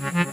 Mm-hmm.